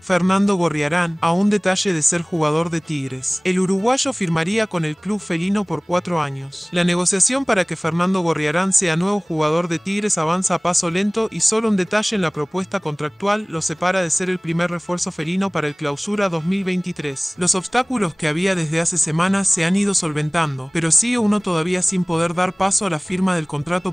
Fernando Gorriarán a un detalle de ser jugador de Tigres. El uruguayo firmaría con el club felino por cuatro años. La negociación para que Fernando Gorriarán sea nuevo jugador de Tigres avanza a paso lento y solo un detalle en la propuesta contractual lo separa de ser el primer refuerzo felino para el clausura 2023. Los obstáculos que había desde hace semanas se han ido solventando, pero sigue uno todavía sin poder dar paso a la firma del contrato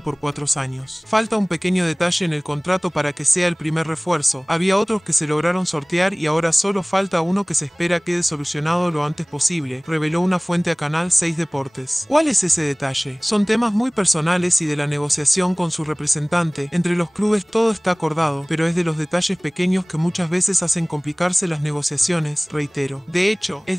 por cuatro años. Falta un pequeño detalle en el contrato para que sea el primer refuerzo. Había otros que se lograron sortear y ahora solo falta uno que se espera quede solucionado lo antes posible, reveló una fuente a Canal 6 Deportes. ¿Cuál es ese detalle? Son temas muy personales y de la negociación con su representante. Entre los clubes todo está acordado, pero es de los detalles pequeños que muchas veces hacen complicarse las negociaciones, reitero. De hecho, es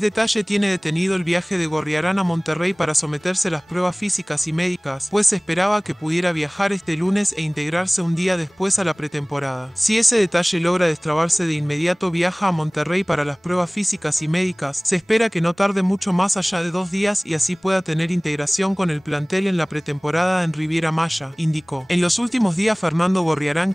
detalle tiene detenido el viaje de Gorriarán a Monterrey para someterse a las pruebas físicas y médicas, pues se esperaba que pudiera viajar este lunes e integrarse un día después a la pretemporada. Si ese detalle logra destrabarse de inmediato, viaja a Monterrey para las pruebas físicas y médicas, se espera que no tarde mucho más allá de dos días y así pueda tener integración con el plantel en la pretemporada en Riviera Maya, indicó. En los últimos días Fernando Borriarán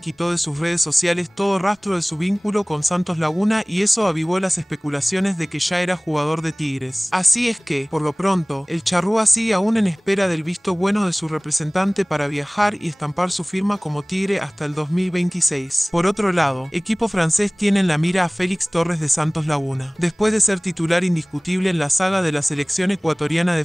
quitó de sus redes sociales todo rastro de su vínculo con Santos Laguna y eso avivó las especulaciones de que ya era jugador de Tigres. Así es que, por lo pronto, el charrúa sigue aún en espera del visto bueno de su representante para viajar y estampar su firma como Tigre hasta el 2026. Por otro lado, equipo francés tiene en la mira a Félix Torres de Santos Laguna. Después de ser titular indiscutible en la saga de la selección ecuatoriana de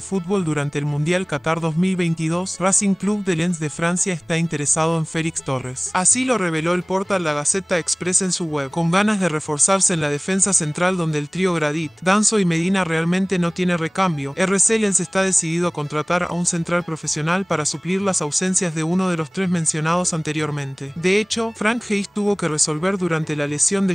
fútbol durante el Mundial Qatar 2022, Racing Club de Lens de Francia está interesado en Félix Torres. Así lo reveló el portal La Gaceta Express en su web, con ganas de reforzarse en la defensa central donde el trío Gradit, Danzo y Medina realmente no tiene recambio. RC Lens está decidido a contratar a un central profesional para suplir las ausencias de uno de los tres mencionados anteriormente. De hecho, Frank Hayes tuvo que resolver durante la lesión de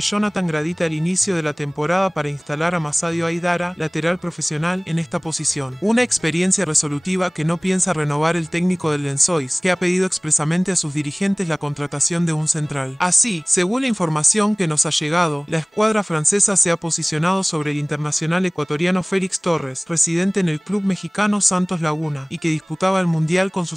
Jonathan Gradit al inicio de la temporada para instalar a Masadio Aidara, lateral profesional, en esta posición. Una experiencia resolutiva que no piensa renovar el técnico del Lensois, que ha pedido expresamente a sus dirigentes la contratación de un central. Así, según la información que nos ha llegado, la escuadra francesa se ha posicionado sobre el internacional ecuatoriano Félix Torres, residente en el club mexicano Santos Laguna, y que disputaba el Mundial con su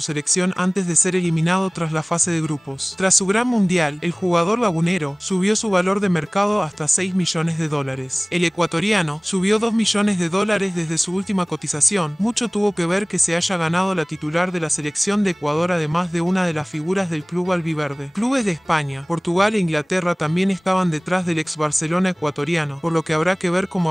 selección antes de ser eliminado tras la fase de grupos. Tras su gran Mundial, el jugador lagunero subió su valor de mercado hasta 6 millones de dólares. El ecuatoriano subió 2 millones de dólares desde su última cotización. Mucho tuvo que ver que se haya ganado la titular de la selección de Ecuador además de una de las figuras del club albiverde. Clubes de España, Portugal e Inglaterra también estaban detrás del ex Barcelona ecuatoriano, por lo que habrá que ver cómo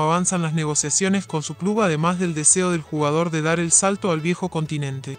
avanzan las negociaciones con su club además del deseo del jugador de dar el salto al viejo continente.